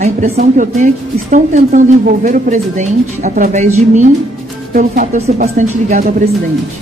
a impressão que eu tenho é que estão tentando envolver o presidente através de mim, pelo fato de eu ser bastante ligado ao presidente.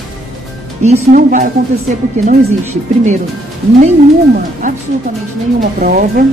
E isso não vai acontecer porque não existe, primeiro, nenhuma, absolutamente nenhuma prova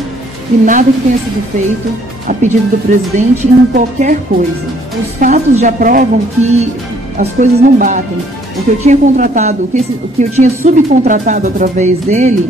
e nada que tenha sido feito a pedido do presidente em qualquer coisa. Os fatos já provam que as coisas não batem. O que eu tinha contratado, o que, esse, o que eu tinha subcontratado através dele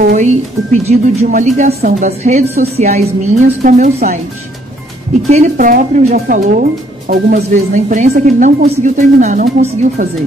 foi o pedido de uma ligação das redes sociais minhas com o meu site. E que ele próprio já falou algumas vezes na imprensa que ele não conseguiu terminar, não conseguiu fazer.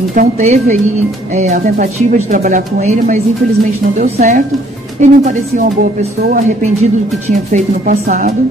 Então teve aí é, a tentativa de trabalhar com ele, mas infelizmente não deu certo. Ele não parecia uma boa pessoa, arrependido do que tinha feito no passado,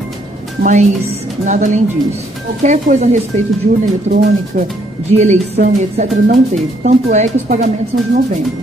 mas nada além disso. Qualquer coisa a respeito de urna eletrônica, de eleição e etc., não teve. Tanto é que os pagamentos são de novembro.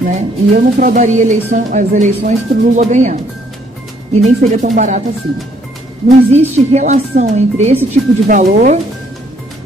Né? E eu não fraudaria eleição, as eleições para o Lula ganhar. E nem seria tão barato assim. Não existe relação entre esse tipo de valor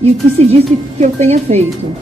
e o que se diz que, que eu tenha feito.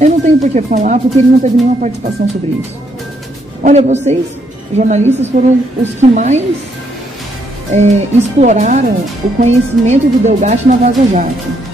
Eu não tenho por que falar, porque ele não teve nenhuma participação sobre isso. Olha, vocês, jornalistas, foram os que mais é, exploraram o conhecimento do Delgatti na Vaza Jato.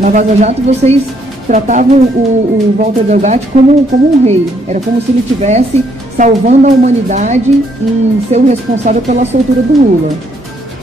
Na Vaza Jato, vocês tratavam o, o Walter Delgatti como, como um rei. Era como se ele tivesse salvando a humanidade em ser o responsável pela soltura do Lula.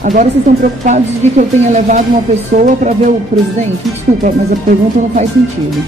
Agora vocês estão preocupados de que eu tenha levado uma pessoa para ver o presidente? Desculpa, mas a pergunta não faz sentido.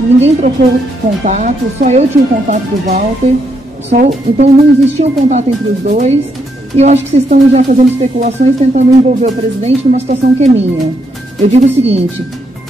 Ninguém trocou contato, só eu tinha o contato do Walter, só, então não existia um contato entre os dois. E eu acho que vocês estão já fazendo especulações tentando envolver o presidente numa situação que é minha. Eu digo o seguinte: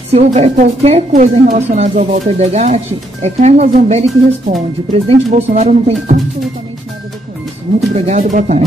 se houver qualquer coisa relacionada ao Walter Degatti, é Carla Zambelli que responde. O presidente Bolsonaro não tem absolutamente nada a ver com isso. Muito obrigado, boa tarde.